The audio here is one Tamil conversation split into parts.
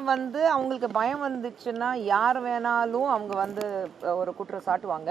வந்து அவங்களுக்கு பயம் வந்துச்சுன்னா யார் வேணாலும் அவங்க வந்து ஒரு குற்றம் சாட்டுவாங்க.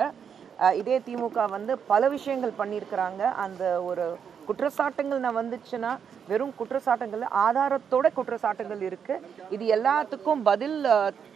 இதே திமுக வந்து பல விஷயங்கள் பண்ணியிருக்கிறாங்க. அந்த ஒரு குற்றச்சாட்டுங்கள் நான் வந்துச்சுன்னா வெறும் குற்றச்சாட்டுங்கள் ஆதாரத்தோட குற்றச்சாட்டுகள் இருக்கு. இது எல்லாத்துக்கும் பதில்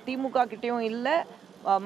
திமுக கிட்டேயும் இல்லை.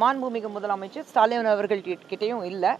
மாண்புமிகு முதலமைச்சர் ஸ்டாலின் அவர்கள் கிட்டேயும் இல்லை.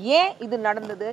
ஏன் இது நடந்தது?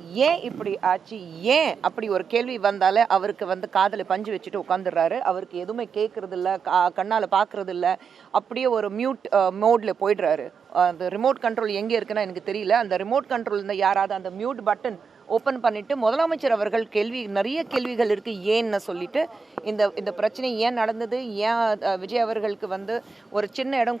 ஏன் இப்படி ஆச்சு? ஏன் அப்படி ஒரு கேள்வி வந்தாலே அவருக்கு வந்து காதில் பஞ்சு வச்சுட்டு உட்காந்துடுறாரு அவருக்கு எதுவுமே கேட்கறது இல்லை கா கண்ணால் பார்க்கறது இல்லை அப்படியே ஒரு மியூட் மோடில் போயிடுறாரு. அந்த ரிமோட் கண்ட்ரோல் எங்கே இருக்குன்னா எனக்கு தெரியல. அந்த ரிமோட் கண்ட்ரோல் இருந்தால் யாராவது அந்த மியூட் பட்டன் ஓப்பன் பண்ணிட்டு முதலமைச்சர் அவர்கள் கேள்வி நிறைய கேள்விகள் இருக்கு. ஏன்னு சொல்லிட்டு இந்த இந்த பிரச்சனை ஏன் நடந்தது? ஏன் விஜய் அவர்களுக்கு வந்து ஒரு சின்ன இடம்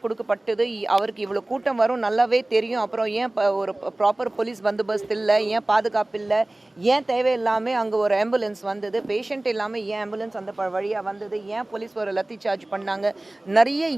கொடுக்கப்பட்டது? இ- அவருக்கு இவ்வளோ கூட்டம் வரும் நல்லாவே தெரியும். அப்புறம் ஏன் ஒரு ப்ராப்பர் போலீஸ் பந்தோபஸ்த் இல்லை? ஏன் பாதுகாப்பு இல்லை? ஏன் தேவையில்லாமல் அங்கே ஒரு ஆம்புலன்ஸ் வந்தது? பேஷண்ட் இல்லாமல் ஏன் ஆம்புலன்ஸ் அந்த வழியாக வந்தது? ஏன் போலீஸ் ஒரு லத்தி சார்ஜ் பண்ணாங்க? நிறைய